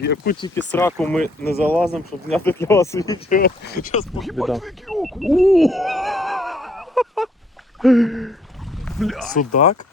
В яку тільки сраку ми не залазимо, щоб зняти для вас відео. Зараз погибать Судак?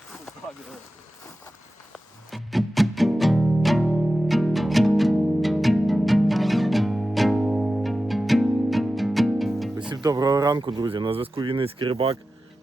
Усім доброго ранку, друзі. На зв'язку Вінницький рибак.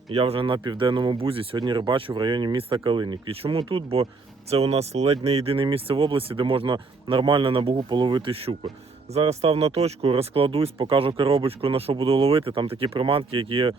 Я вже на південному бузі. Сьогодні рибачу в районі міста Калинів. І чому тут? Бо це у нас ледь не єдине місце в області, де можна нормально на бугу половити щуку. Зараз став на точку, розкладусь, покажу коробочку, на що буду ловити. Там такі приманки, які я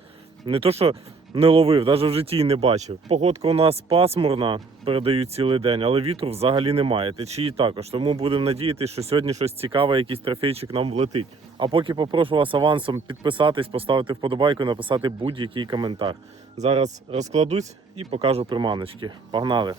не то що не ловив, навіть в житті й не бачив. Погодка у нас пасмурна, передають цілий день, але вітру взагалі немає. Течії також. Тому будемо надіятися, що сьогодні щось цікаве, якийсь трофейчик нам влетить. А поки попрошу вас авансом підписатись, поставити вподобайку, написати будь-який коментар. Зараз розкладусь і покажу приманочки. Погнали!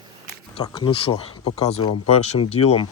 Так, ну що, показую вам першим ділом.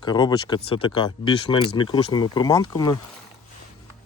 Коробочка це така більш-менш з мікрушними приманками.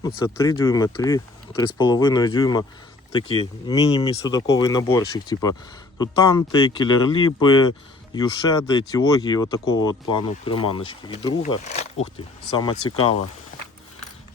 Ну, це 3 дюйми, 3, 3,5 дюйма. Такий міні-мі судаковий наборчик, типу тут танти, кілерліпи, юшеди, тіогі, отакого от плану приманочки. І друга, ух ти, сама цікава.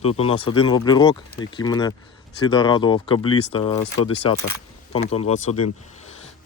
Тут у нас один воблерок, який мене завжди радував кабліста 110 Пантон 21.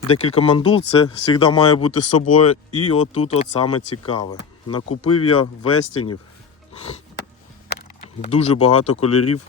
Декілька мандул, це завжди має бути з собою. І отут от саме цікаве. Накупив я вестінів. Дуже багато кольорів.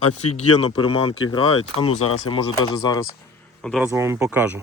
Офігенно приманки грають. А ну зараз я може навіть зараз одразу вам покажу.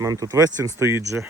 У мене тут Вестін стоїть же.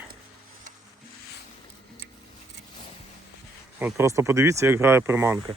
От просто подивіться, як грає приманка.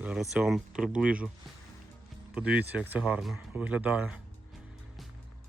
Зараз я вам приближу. Подивіться, як це гарно виглядає.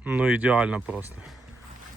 Ну ідеально просто.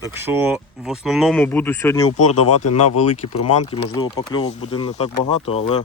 Так що в основному буду сьогодні упор давати на великі приманки. Можливо, покльовок буде не так багато, але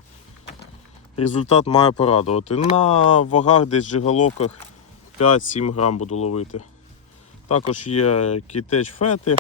результат має порадувати. На вагах десь жиголовках 5-7 грам буду ловити. Також є кітеч фети.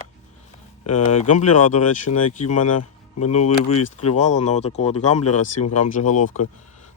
Е, Гамблера, до речі, на який в мене минулий виїзд клювало на отакого от гамблера 7 грам джиголовка.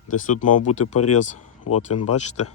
Десь тут мав бути поріз. От він, бачите.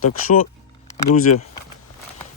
Так що, друзі,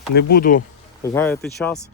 не буду гаяти час.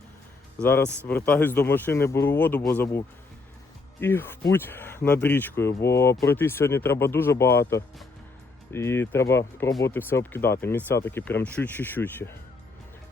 Зараз вертаюсь до машини, беру воду, бо забув. І в путь над річкою, бо пройти сьогодні треба дуже багато. І треба пробувати все обкидати. Місця такі прям щучі-щучі.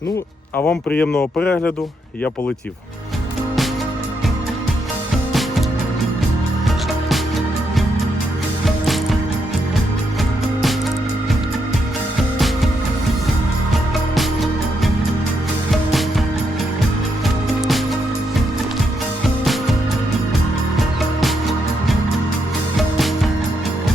Ну, а вам приємного перегляду. Я полетів.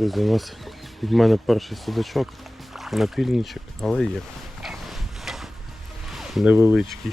Друзі, у нас в мене перший судачок, напільничок, але є. Невеличкий.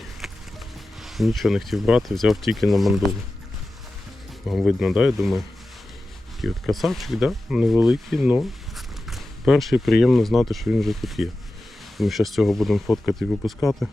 Нічого не хотів брати, взяв тільки на мандулу. Вам видно, да, я думаю. Такий от красавчик, да? невеликий, але перший приємно знати, що він вже тут є. Ми зараз цього будемо фоткати і випускати.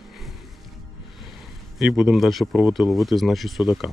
І будемо далі пробувати ловити значить судака.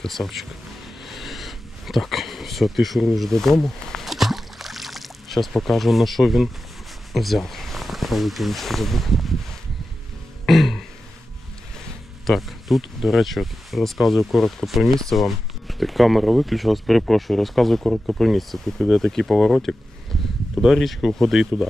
Красавчик. Так, все, ти шуруєш додому. Зараз покажу на що він взяв. Забув. Так, тут, до речі, розказую коротко про місце вам. Так, камера виключилась, перепрошую, розказую коротко про місце. Тут іде такий поворотик. Туди річка виходить і туди.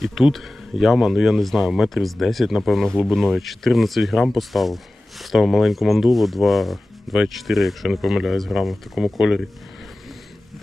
І тут яма, ну я не знаю, метрів з 10, напевно, глибиною. 14 грам поставив. Поставив маленьку мандулу, 2,4, якщо не помиляюсь, грами в такому кольорі.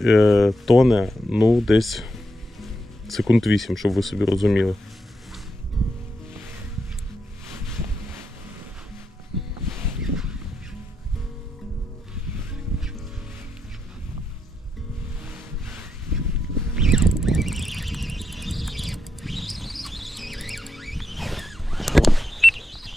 Е, тоне, ну, десь секунд 8, щоб ви собі розуміли.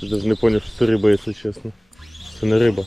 Я не зрозумів, що це риба, якщо чесно. Це не риба.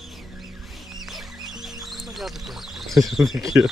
Що таке?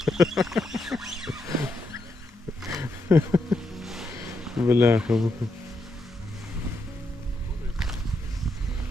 Бляха.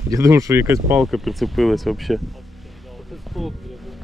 Я думав, що якась палка прицепилась взагалі.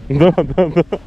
Да, да, да.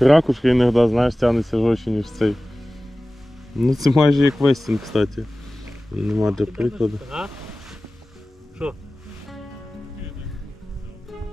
Ракушка іноді, знаєш, тягнеться жорстче, ніж цей. Ну це майже як Вестін, кстати. Нема для прикладу. Що?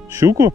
Щуку?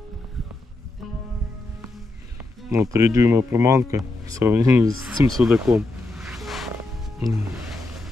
Ну, 3 дюйма приманка в сравнении з цим судаком.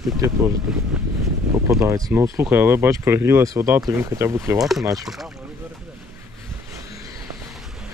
Таке теж так попадається. Ну слухай, але бач, прогрілась вода, то він хоча б клювати почав.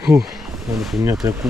Фух, Надо поміняти яку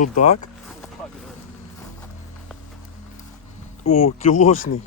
Судак? О, кілошний.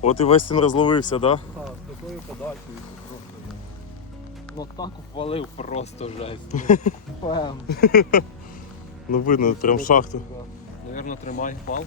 От і Вестін розловився, да? Так, з такою подачею просто. Ну так ввалив просто жесть. Пем. Ну видно, прям шахту. Навірно, тримай палку.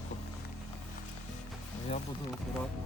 А я буду акуратно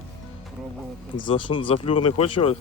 пробувати. За, ш- за флюр не хочу?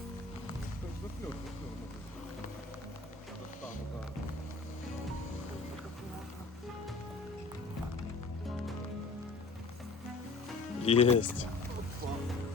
Єсть.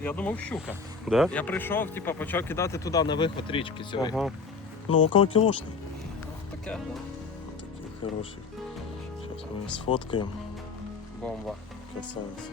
Я думав щука. Да? Я прийшов, типа, почав кидати туди на виход річки сьогодні. Ага. Ну, около кілошний. Таке. Такий хороший. Зараз ми сфоткаємо. Бомба. Красавець.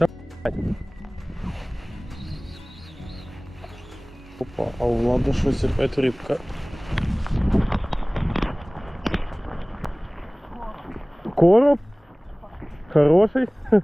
Опа, а у Влада щось опять рибка. Короб? Хороший?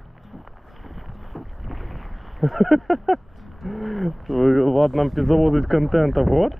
Влад нам підзаводить контента в рот?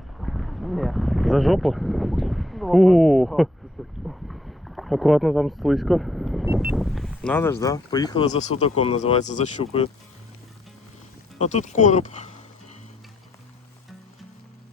Ні. За жопу? О, акуратно там слизько. Надо ж, да? Поїхали за судаком, називається, за щукою. А тут короб.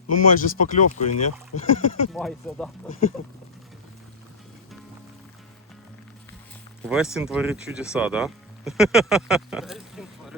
Ну майже з покльовкою, ні? Мається, да. Вестін творить чудеса, да?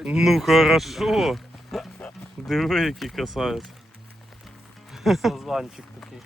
Ну хорошо. Диви, який красавець. Сазанчик такий.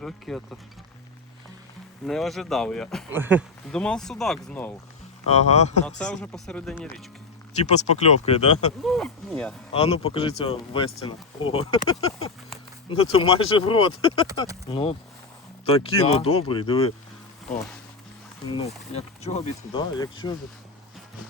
Ракета. Не ожидав я. Думав судак знову. Ага. А це вже посередині річки. Типа з покльовкою, да? Ні. А ну покажи цього Вестіна. О. Ну то майже в рот. Ну, Такий, Да. ну добрий, диви. О. Ну, як чобіт. да, як чобіт.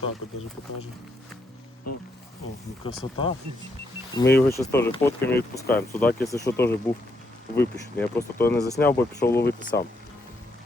Так от даже покажу. О, ну красота. Ми його зараз теж фоткаємо і відпускаємо. Судак, якщо що, теж був випущений. Я просто того не засняв, бо пішов ловити сам.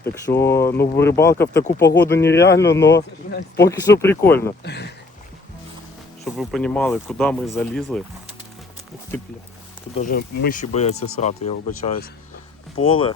Так що, ну рибалка в таку погоду нереально, але поки що прикольно. Щоб ви розуміли, куди ми залізли. Ух ти, бля. Тут навіть миші бояться срати, я вибачаюсь. Поле,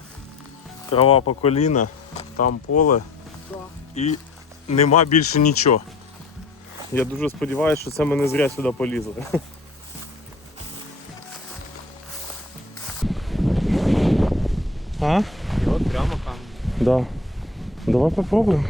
трава по коліна, там поле і нема більше нічого. Я дуже сподіваюся, що це ми не зря сюди полізли. А? І от прямо камінь. Да. Давай попробуємо.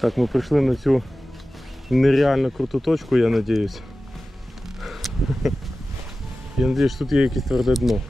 Так, ми прийшли на цю нереально круту точку, я надіюсь. Я надіюсь, що тут є якесь тверде дно.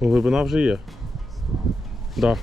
Глибина вже є. Да.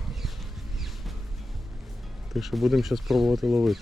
Так що будемо зараз пробувати ловити.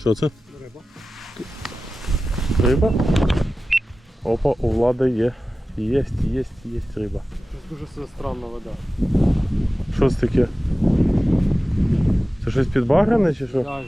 Що це? Риба. Риба? Опа, у Влада є. Єсть, єсть, єсть риба. Тут дуже все странна вода. Що це таке? Це щось підбагрене чи що? Бля.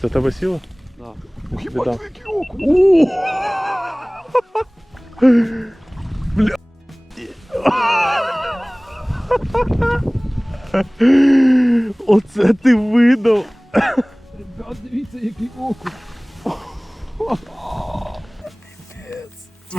Це тебе сіло? Да. Біда. О! Бля. Оце ти видав! Ребят, дивіться, який окунь.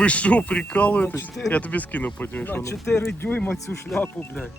Ви що, прикалуєтесь? На чотири. Я тобі скину потім. якщо На не- 4 дюйма цю шляпу, блядь.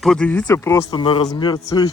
Подивіться просто на розмір цієї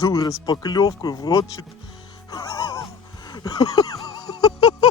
дури з покльовкою в рот. Чи...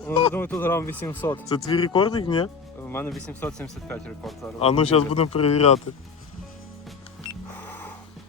Ну, думаю, тут грам 800. Це твій рекордик, ні? У мене 875 рекорд зараз. А ну зараз будемо перевіряти.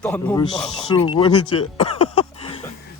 Та ну Ви нахуй. що, гоніте?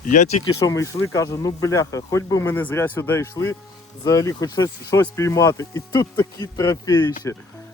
Я тільки що ми йшли, кажу, ну бляха, хоч би ми не зря сюди йшли, взагалі хоч щось, щось піймати. І тут такі трофеї ще.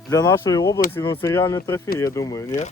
Для нашої області, ну це реально трофей, я думаю, ні?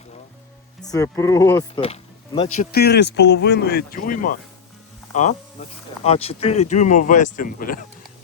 Це просто. На 4,5 дюйма. А? 4. А, 4 дюйма Вестін, бля.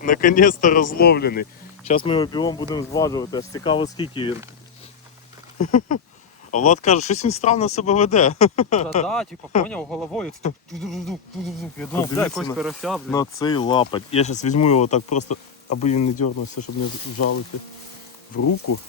Наконец-то розловлений. Зараз ми його бігом будемо зважувати, аж цікаво скільки він. А Влад каже, щось він странно себе веде. Та да, типу, поняв головою. це так ту-ду-ду-ду, ту-ду-ду. Я думав, Подивіться де якось на- карася, блін. На цей лапать. Я зараз візьму його так просто, аби він не дернувся, щоб не вжалити в руку.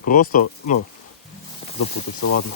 Просто, ну, запутався, ладно.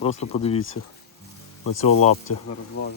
Просто подивіться на цього лаптя. Зараз влажу.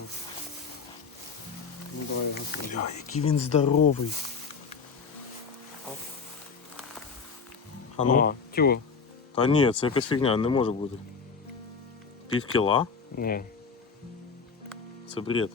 Ну давай його. Бля, який він здоровий. А ну? А, тю. Та ні, це якась фігня, не може бути. Пів кіла? Ні. Це бред.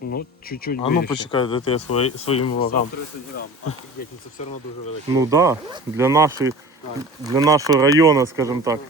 Ну, чуть-чуть А ну більше. почекай, дайте я свої, своїм вагам. 130 грам. Офігеть, ну це все одно дуже велике. Ну да, для нашої, Так. для нашого району, скажімо так.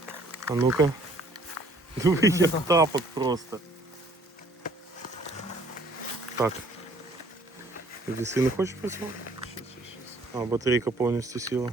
А ну-ка. Диви, як тапок просто. Так. Ти си не хочеш працювати? А, батарейка повністю сіла.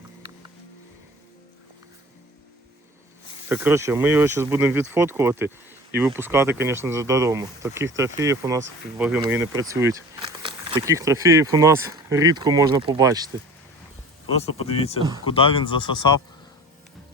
Так, коротше, ми його зараз будемо відфоткувати і випускати, звісно, додому. Таких трофеїв у нас ваги мої не працюють. Таких трофеїв у нас рідко можна побачити. Просто подивіться, куди він засосав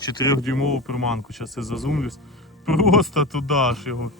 4-дюймову приманку. Зараз я зазумлюсь. Просто туди аж його.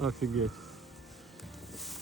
Офігеть.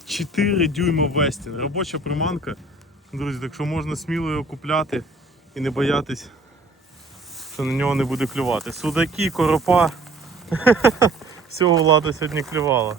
4 дюйма Вестін. Робоча приманка. Друзі, так що можна сміло його купляти і не боятись, що на нього не буде клювати. Судаки, коропа. Всього влада сьогодні клювала.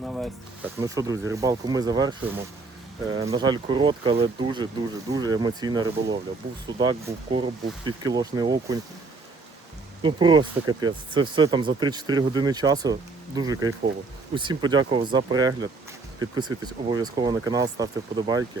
На весь. Так, ну що, друзі, рибалку ми завершуємо. Е, на жаль, коротка, але дуже-дуже дуже емоційна риболовля. Був судак, був короб, був півкілошний окунь. Ну просто капець. Це все там за 3-4 години часу. Дуже кайфово. Усім подякував за перегляд. Підписуйтесь обов'язково на канал, ставте вподобайки